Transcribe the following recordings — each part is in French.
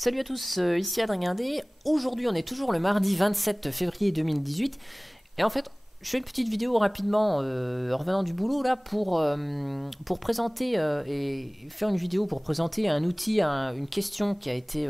Salut à tous, euh, ici Adrien D. Aujourd'hui, on est toujours le mardi 27 février 2018. Et en fait, je fais une petite vidéo rapidement euh, revenant du boulot là pour, euh, pour présenter et faire une vidéo pour présenter un outil, une question qui a été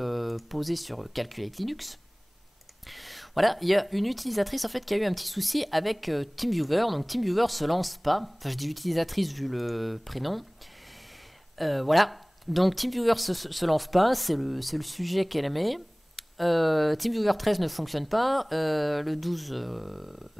posée sur Calculate Linux. Voilà, il y a une utilisatrice en fait qui a eu un petit souci avec TeamViewer. Donc TeamViewer se lance pas. Enfin, je dis utilisatrice vu le prénom. voilà, donc TeamViewer se, se lance pas, c'est le, sujet qu'elle aimait. Euh, TeamViewer 13 ne fonctionne pas, euh, le 12 euh,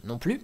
non plus.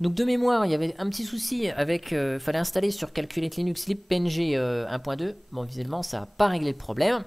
Donc de mémoire, il y avait un petit souci avec, il fallait installer sur Calculate Linux libpng 1.2. Bon, visiblement, ça n'a pas réglé le problème.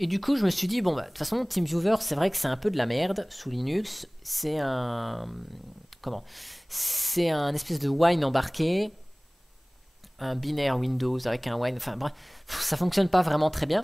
Et du coup, je me suis dit, bon, bah, de toute façon, TeamViewer, c'est vrai que c'est un peu de la merde sous Linux. C'est un... Comment? C'est un espèce de wine embarqué un binaire Windows avec un wine, enfin bref, ça fonctionne pas vraiment très bien.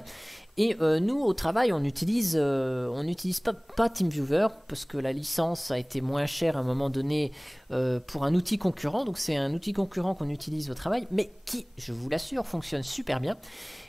Et euh, nous, au travail, on utilise, euh, on n'utilise pas, TeamViewer parce que la licence a été moins chère à un moment donné euh, pour un outil concurrent. Donc c'est un outil concurrent qu'on utilise au travail, mais qui, je vous l'assure, fonctionne super bien.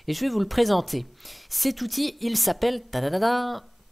Et je vais vous le présenter. Cet outil, il s'appelle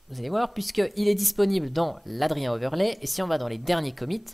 vous allez voir, puisqu'il est disponible dans l'Adrien Overlay. Et si on va dans les derniers commits,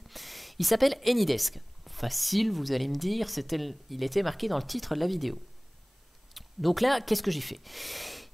il s'appelle AnyDesk facile, vous allez me dire, il était marqué dans le titre de la vidéo. Donc là, qu'est-ce que j'ai fait?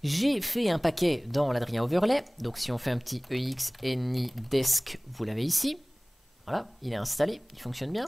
J'ai fait un paquet dans l'Adrien Overlay. Donc si on fait un petit EX Desk, vous l'avez ici. Voilà, il est installé, il fonctionne bien.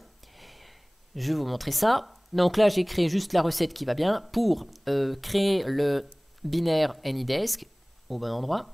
Je vais vous montrer ça. Donc là, j'ai créé juste la recette qui va bien pour euh, créer le binaire AnyDesk au bon endroit.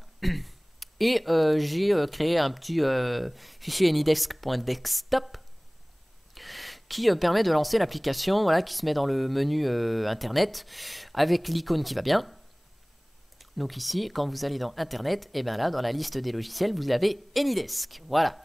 Et euh, j'ai euh, créé un petit fichier anydesk.desktop qui euh, permet de lancer l'application voilà, qui se met dans le menu euh, internet avec l'icône qui va bien. Donc ici, quand vous allez dans internet, et eh bien là, dans la liste des logiciels, vous avez AnyDesk. Voilà.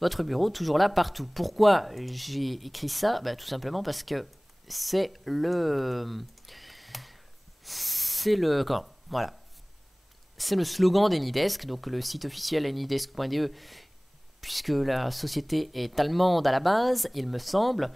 Votre bureau, toujours là, partout. Pourquoi j'ai écrit ça? Bah, Tout simplement parce que c'est le... C'est le... Comment? Voilà. C'est le slogan d'AnyDesk, donc le site officiel anydesk.de puisque la société est allemande à la base, il me semble,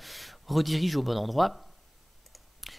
redirige au bon endroit.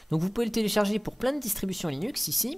Donc vous pouvez le télécharger pour plein de distributions Linux ici,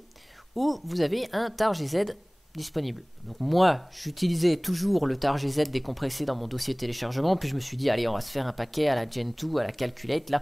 où vous avez un TarGZ disponible. Donc moi, j'utilisais toujours le TarGZ décompressé dans mon dossier téléchargement, puis je me suis dit, allez, on va se faire un paquet à la Gen2, à la Calculate, là,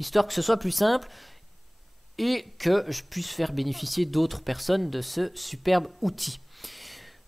histoire que ce soit plus simple, et que je puisse faire bénéficier d'autres personnes de ce superbe outil.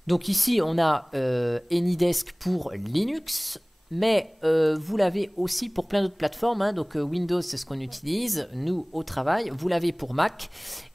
Donc ici, on a euh, AnyDesk pour Linux, mais euh, vous l'avez aussi pour plein d'autres plateformes. Hein. donc euh, Windows, c'est ce qu'on utilise, nous, au travail. Vous l'avez pour Mac.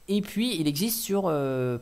Et puis, il existe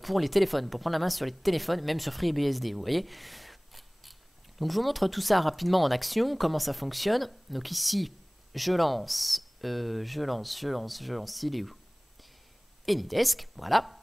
pour les téléphones, pour prendre la main sur les téléphones, même sur FreeBSD, vous voyez. Donc je vous montre tout ça rapidement en action, comment ça fonctionne. Donc ici, je lance, je lance, je lance, je lance, il est où? AnyDesk, voilà.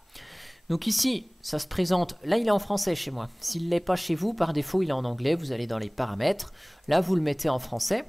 Donc ici, ça se présente, là il est en français chez moi. S'il ne l'est pas chez vous, par défaut il est en anglais, vous allez dans les paramètres, là vous le mettez en français,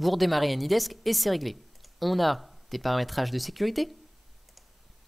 vous redémarrez AnyDesk et c'est réglé. On a des paramétrages de sécurité,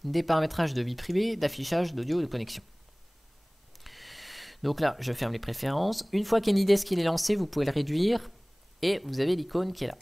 des paramétrages de vie privée, d'affichage, d'audio, de connexion. Donc là, je ferme les préférences. Une fois qu'AnyDesk est lancé, vous pouvez le réduire et vous avez l'icône qui est là,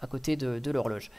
à côté de l'horloge.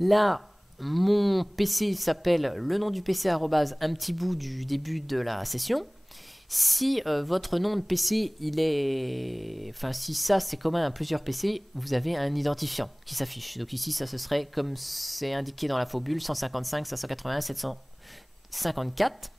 Là, mon PC s'appelle le nom du PC un petit bout du début de la session. Si euh, votre nom de PC, il est... Enfin, si ça, c'est commun à plusieurs PC, vous avez un identifiant qui s'affiche. Donc ici, ça, ce serait, comme c'est indiqué dans la bulle 155, 581, 754.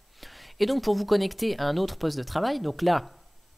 Et donc, pour vous connecter à un autre poste de travail, donc là,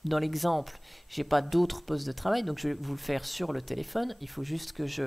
dans l'exemple, j'ai pas d'autre poste de travail, donc je vais vous le faire sur le téléphone. Il faut juste que je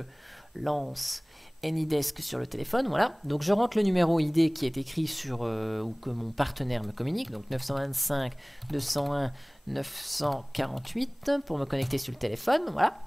lance AnyDesk sur le téléphone, voilà. Donc je rentre le numéro ID qui est écrit sur, euh, ou que mon partenaire me communique, donc 925 201 948 pour me connecter sur le téléphone, voilà.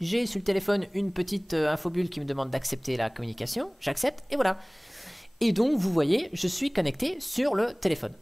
J'ai sur le téléphone une petite euh, infobulle qui me demande d'accepter la communication, j'accepte, et voilà. Et donc vous voyez, je suis connecté sur le téléphone.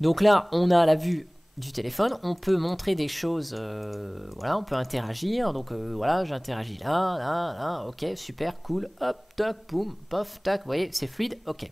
Donc là, on a la vue du téléphone, on peut montrer des choses, euh, voilà, on peut interagir, donc euh, voilà, j'interagis là, là, là, ok, super, cool, hop, tac, boum, pof, tac, vous voyez, c'est fluide, ok.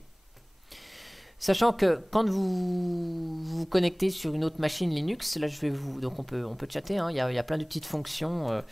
Sachant que quand vous vous connectez sur une autre machine Linux, là je vais vous, donc on peut, on peut chatter, hein, il y, a, plein de petites fonctions, euh.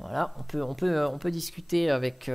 voilà, on peut, on peut, on peut discuter avec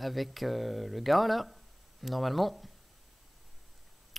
avec le gars là, normalement.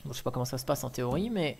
Bon, je sais pas comment ça se passe en théorie, mais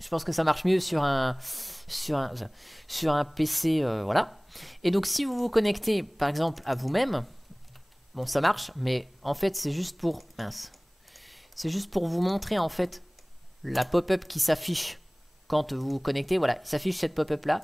je pense que ça marche mieux sur un, sur un, PC, voilà. Et donc si vous vous connectez par exemple à vous-même, bon ça marche, mais en fait c'est juste pour, mince, c'est juste pour vous montrer en fait la pop-up qui s'affiche quand vous vous connectez. Voilà, il s'affiche cette pop-up là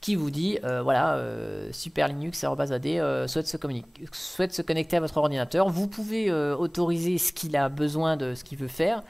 qui vous dit, euh, voilà, euh, super Linux, AD, euh, souhaite, se souhaite se connecter à votre ordinateur. Vous pouvez autoriser ce qu'il a besoin de ce qu'il veut faire.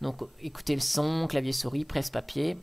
Donc écoutez le son, clavier souris, presse papier.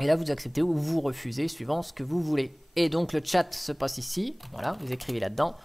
Et là, vous acceptez ou vous refusez suivant ce que vous voulez. Et donc, le chat se passe ici. Voilà, vous écrivez là-dedans.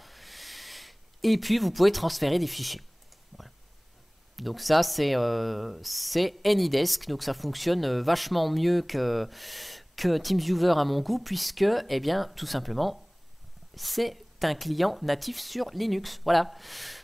Et puis, vous pouvez transférer des fichiers. Donc ça, c'est euh, AnyDesk. Donc ça fonctionne euh, vachement mieux que, que TeamViewer à mon goût, puisque, eh bien, tout simplement, c'est un client natif sur Linux. Voilà.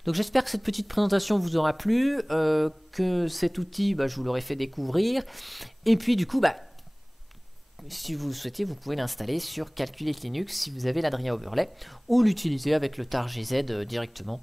Donc j'espère que cette petite présentation vous aura plu, euh, que cet outil, bah, je vous l'aurai fait découvrir. Et puis du coup, bah, si vous souhaitez, vous pouvez l'installer sur Calculate Linux si vous avez l'Adrien Overlay ou l'utiliser avec le tar GZ euh, directement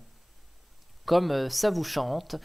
comme euh, ça vous chante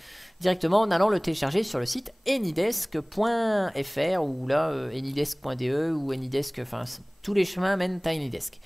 directement en allant le télécharger sur le site anydesk.fr ou là euh, anydesk.de ou anydesk enfin tous les chemins mènent à anydesk.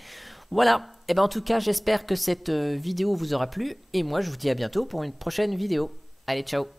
Voilà, et ben en tout cas, j'espère que cette vidéo vous aura plu et moi je vous dis à bientôt pour une prochaine vidéo. Allez, ciao